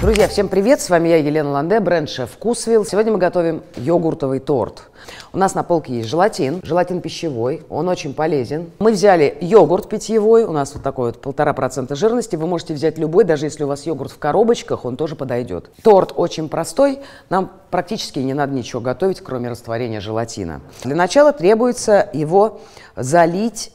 Друзья, всем привет! С вами я, Елена Ланде, бренд-шеф Вкусвилл. Сегодня мы готовим йогуртовый торт. У нас на полке есть желатин, желатин пищевой, он очень полезен. Мы взяли йогурт питьевой, у нас вот такой вот полтора процента жирности. Вы можете взять любой, даже если у вас йогурт в коробочках, он тоже подойдет. Торт очень простой, нам практически не надо ничего готовить, кроме растворения желатина. Для начала требуется его залить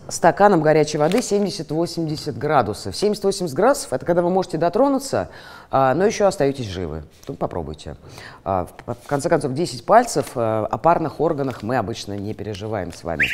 стаканом горячей воды 70-80 градусов. 70-80 градусов – это когда вы можете дотронуться, а, но еще остаетесь живы. Тут попробуйте. А, в конце концов, 10 пальцев а, парных органах мы обычно не переживаем с вами.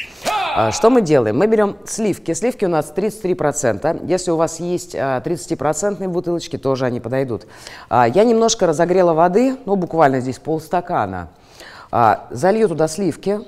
Что мы делаем? Мы берем сливки. Сливки у нас 33%. Если у вас есть 30% бутылочки, тоже они подойдут. Я немножко разогрела воды, ну, буквально здесь полстакана. Залью туда сливки.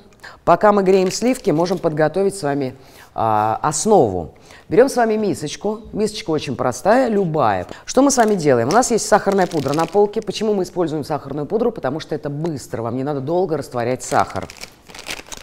Пока мы греем сливки, можем подготовить с вами основу. Берем с вами мисочку. Мисочка очень простая, любая. Что мы с вами делаем? У нас есть сахарная пудра на полке. Почему мы используем сахарную пудру? Потому что это быстро. Вам не надо долго растворять сахар.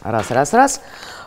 Раз, раз, раз.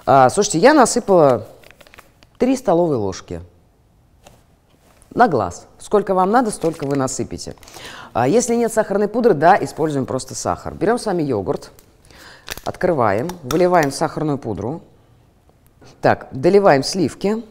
А, слушайте, я насыпала 3 столовые ложки на глаз. Сколько вам надо, столько вы насыпите. А, если нет сахарной пудры, да, используем просто сахар. Берем с вами йогурт, открываем, выливаем сахарную пудру. Так, доливаем сливки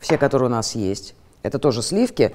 все, которые у нас есть. Это тоже сливки.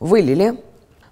Вылили.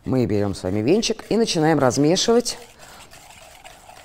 Мы берем с вами венчик и начинаем размешивать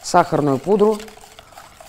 сахарную пудру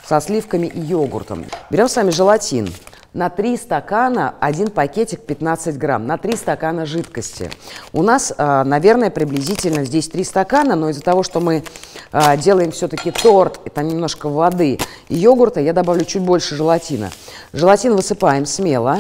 со сливками и йогуртом. Берем с вами желатин. На 3 стакана один пакетик 15 грамм, на 3 стакана жидкости. У нас, а, наверное, приблизительно здесь 3 стакана, но из-за того, что мы а, делаем все-таки торт, и там немножко воды и йогурта, я добавлю чуть больше желатина. Желатин высыпаем смело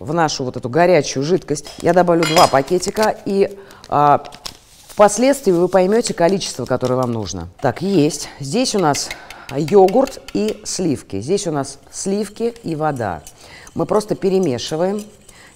в нашу вот эту горячую жидкость. Я добавлю два пакетика, и а, впоследствии вы поймете количество, которое вам нужно. Так, есть. Здесь у нас йогурт и сливки. Здесь у нас сливки и вода. Мы просто перемешиваем,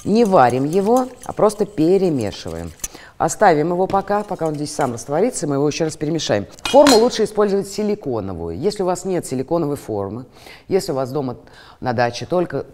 не варим его, а просто перемешиваем. Оставим его пока, пока он здесь сам растворится, мы его еще раз перемешаем. Форму лучше использовать силиконовую. Если у вас нет силиконовой формы, если у вас дома на даче только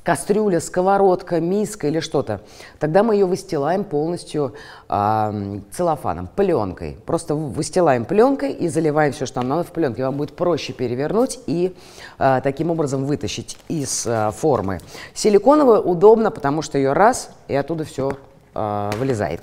кастрюля, сковородка, миска или что-то, тогда мы ее выстилаем полностью э, целлофаном, пленкой. Просто выстилаем пленкой и заливаем все, что нам надо в пленке. Вам будет проще перевернуть и э, таким образом вытащить из э, формы. Силиконовая удобно, потому что ее раз, и оттуда все э, вылезает.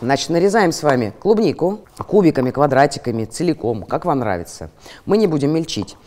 Значит, нарезаем с вами клубнику кубиками, квадратиками, целиком, как вам нравится. Мы не будем мельчить.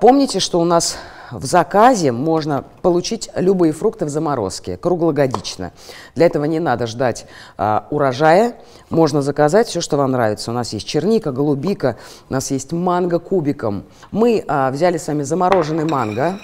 Помните, что у нас в заказе можно получить любые фрукты в заморозке, круглогодично. Для этого не надо ждать а, урожая, можно заказать все, что вам нравится. У нас есть черника, голубика, у нас есть манго кубиком. Мы а, взяли с вами замороженный манго,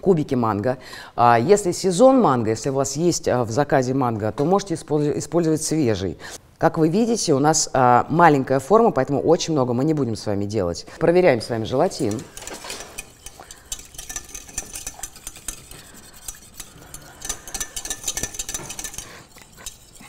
кубики манго. А, если сезон манго, если у вас есть в заказе манго, то можете использовать свежий. Как вы видите, у нас маленькая форма, поэтому очень много мы не будем с вами делать. Проверяем с вами желатин.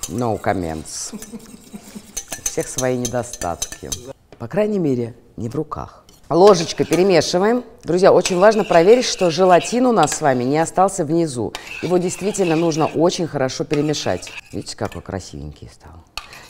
No comments. У всех свои недостатки. По крайней мере, не в руках. Ложечкой перемешиваем. Друзья, очень важно проверить, что желатин у нас с вами не остался внизу. Его действительно нужно очень хорошо перемешать. Видите, какой красивенький стал.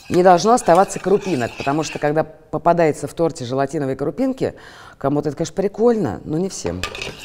Не должно оставаться крупинок, потому что когда попадается в торте желатиновые крупинки, кому-то это, конечно, прикольно, но не всем.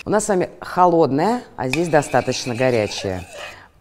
У нас с вами холодная, а здесь достаточно горячая.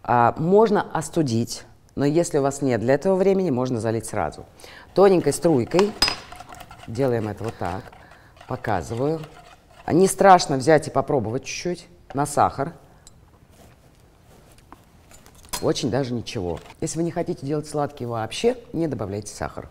А, можно остудить но если у вас нет для этого времени, можно залить сразу. Тоненькой струйкой делаем это вот так. Показываю. Не страшно взять и попробовать чуть-чуть на сахар. Очень даже ничего. Если вы не хотите делать сладкий вообще, не добавляйте сахар.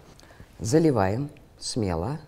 Заливаем смело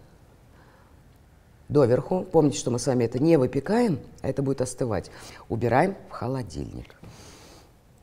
доверху. Помните, что мы с вами это не выпекаем, а это будет остывать. Убираем в холодильник.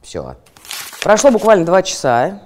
Все. Прошло буквально два часа.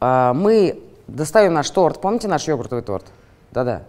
А, мы достаем наш торт. Помните наш йогуртовый торт? Да-да.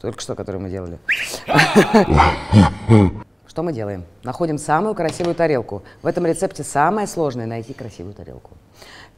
Только что, который мы делали. Что мы делаем? Находим самую красивую тарелку. В этом рецепте самое сложное – найти красивую тарелку.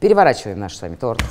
Переворачиваем наш с вами торт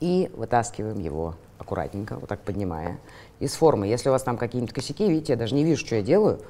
и вытаскиваем его аккуратненько, вот так поднимая, из формы. Если у вас там какие-нибудь косяки, видите, я даже не вижу, что я делаю.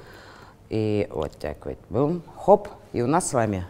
И вот так вот, бум, хоп, и у нас с вами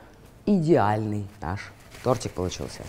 идеальный наш тортик получился.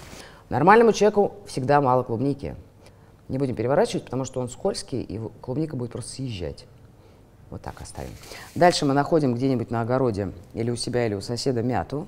Нормальному человеку всегда мало клубники. Не будем переворачивать, потому что он скользкий, и клубника будет просто съезжать. Вот так оставим. Дальше мы находим где-нибудь на огороде или у себя, или у соседа мяту.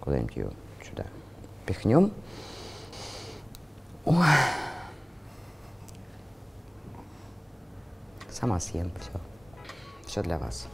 Куда-нибудь ее сюда пихнем. Ой. Сама съем все. Все для вас.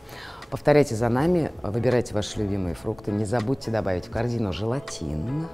Повторяйте за нами, выбирайте ваши любимые фрукты. Не забудьте добавить в корзину желатин.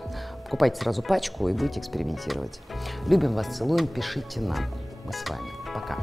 Покупайте сразу пачку и будете экспериментировать. Любим вас, целуем, пишите нам. Мы с вами. Пока.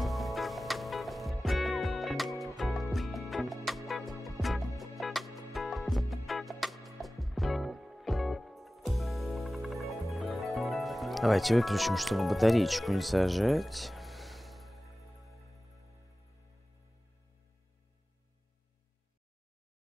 Давайте выключим, чтобы батареечку не сажать.